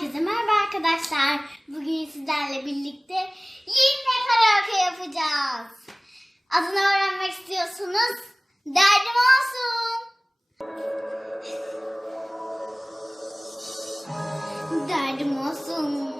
Herkese merhaba arkadaşlar. Bugün sizlerle birlikte yine karaoke yapacağız. Adını öğrenmek istiyorsunuz. Derdim olsun. Derdim olsun.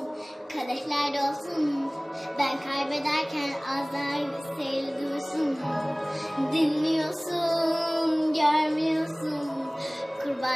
Kadehlerde olsun. Ben kaybederken az daha seyir dursun. Dinliyorsun,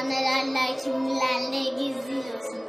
Kurban ederler kimlerle geziyorsun.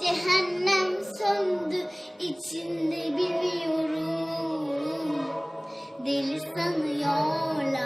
Cehennem söndü içinde biliyorum. Deli sanıyorlar.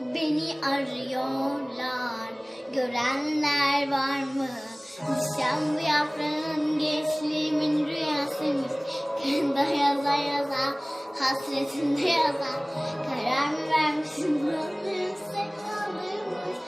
Beni arıyorlar. Görenler var mı? Düşen bu yaprağın gençliğimin rüyasıymış. Kanda yaza yaza, hasretinde yaza. Karar mı vermişim? Ölürse kaldırmış.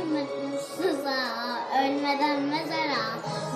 Sıza, ölmeden mezara.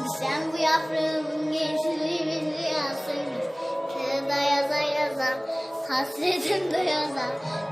Düşen bu yaprağın gençliğimin rüyasıymış. Kağıda yaza yaza, hasretimde yaza.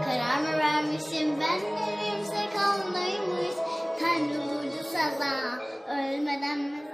Karar mı vermişim ben evimse kalmaymış. Tanrı vurdu saza, ölmeden mezara.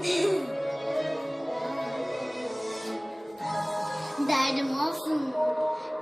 Derdim olsun,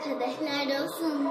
kadehler olsun.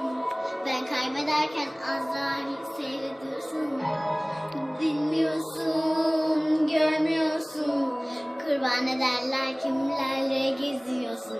Ben kaybederken Azrail seyrediyorsun. Dinliyorsun, görmüyorsun. Kurban ederler kimlerle geziyorsun.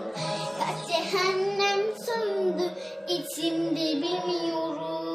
Kaç cehennem söndü içimde bilmiyorum.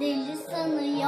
Deli sanıyorlar.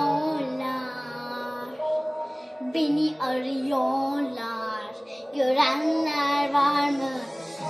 Beni arıyorlar. Görenler var mı?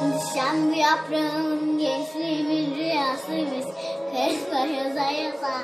Düşen bu yaprağın gençliğimin rüyasıymış. Kayıtla yaza yaza.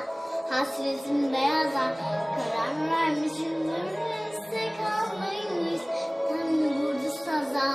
Hasretimde yaza. Karar vermişim? Ölmezse kalmaymış. Tanrı vurdu saza.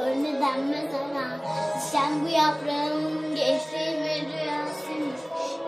Ölmeden mezara. Düşen bu yaprağın gençliğimin rüyasıymış.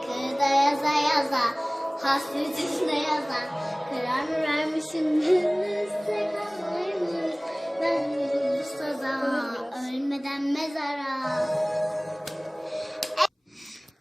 Kağıda yaza yaza. Hasretimde yaza. Ölmezse kalmaymış. Ben vurdu saza. Ölmeden mezara.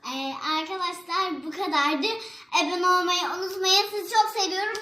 Ee, arkadaşlar bu kadardı. Abone olmayı unutmayın. Sizi çok seviyorum.